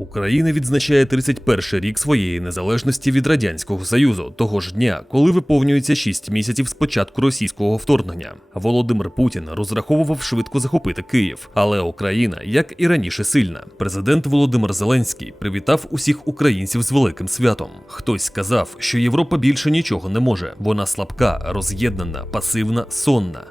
Україна відзначає 31 рік своєї незалежності від радянського союзу того ж дня, коли виповнюється 6 місяців з початку російського вторгнення. Володимир Путін розраховував швидко захопити Київ, але Україна, як і раніше, сильна. Президент Володимир Зеленський привітав усіх українців з великим святом. Хтось сказав, що Європа більше нічого не може. Вона слабка, роз'єднана, пасивна, сонна.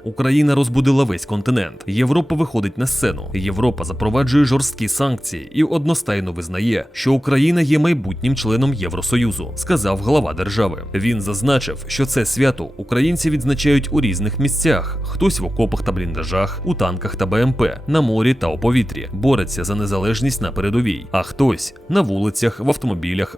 Україна розбудила весь континент. Європа виходить на сцену. Європа запроваджує жорсткі санкції і одностайно визнає, що Україна є майбутнім членом Євросоюзу, сказав глава держави. Він зазначив, що це свято українці відзначають у різних місцях: хтось в окопах та бліндажах, у танках та БМП, на морі та у повітрі, бореться за незалежність на передовій, а хтось на вулицях, в автомобілях,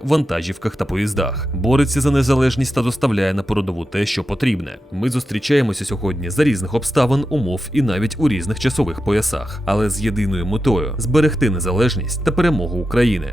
вантажівках та поїздах, бореться за незалежність та доставляє на передову те, що потрібне. Ми зустрічаємося сьогодні за різних обставин, умов і навіть у різних часових поясах, але з єдиною метою зберегти незалежність та перемогу України,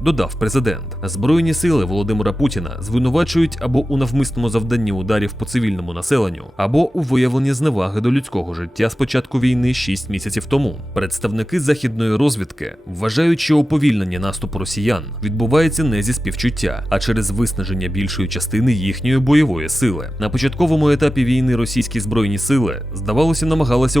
додав президент. Збройні сили Володимира Путіна звинувачують або у навмисному завданні ударів по цивільному населенню, або у виявленні зневаги до людського життя з початку війни 6 місяців тому. Представники західної розвідки вважають, що уповільнення наступу росіян відбувається не зі співчуття, а через виснаження більшої частини їхньої бойової сили. На початковому етапі війни російські збройні сили здавалося намагалися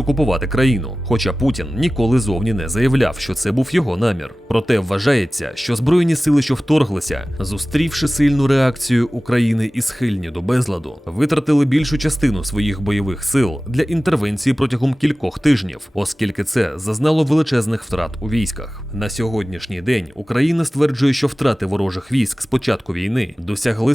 окупувати країну, хоча Путін ніколи зовні не заявляв, що це був його намір. Проте вважається, що збройні сили, що вторглися, зустрівши сильну реакцію України і схильні до безладу, витратили більшу частину своїх бойових сил для інтервенції протягом кількох тижнів, оскільки це зазнало величезних втрат у військах. На сьогоднішній день Україна стверджує, що втрати ворожих військ з початку війни досягли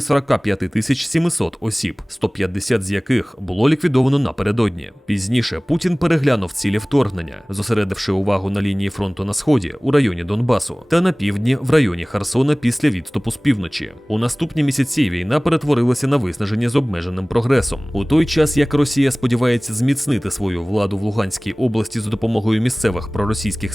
45 тисяч 700 осіб, 150 з яких було ліквідовано напередодні. Пізніше Путін переглянув цілі вторгнення, зосередивши увагу на лінії фронту на сході у районі Донбасу та на півдні в районі Херсона після відступу з півночі. У наступні місяці війна перетворилася на виснаження з обмеженим прогресом. У той час як Росія сподівається зміцнити свою владу в Луганській області за допомогою місцевих проросійських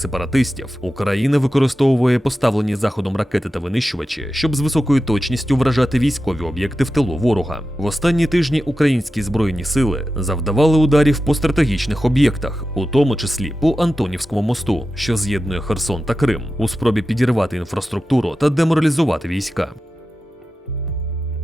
сепаратистів, Україна використовує поставлені заходом ракети та винищувачі, щоб з високою точністю вражати військові об'єкти в тилу ворога. В останні тижні українські збройні сили завдавали ударів по стратегічних об'єктах, у тому числі по Антонівському мосту, що з'єднує Херсон та Крим, у спробі підірвати інфраструктуру та деморалізувати війська.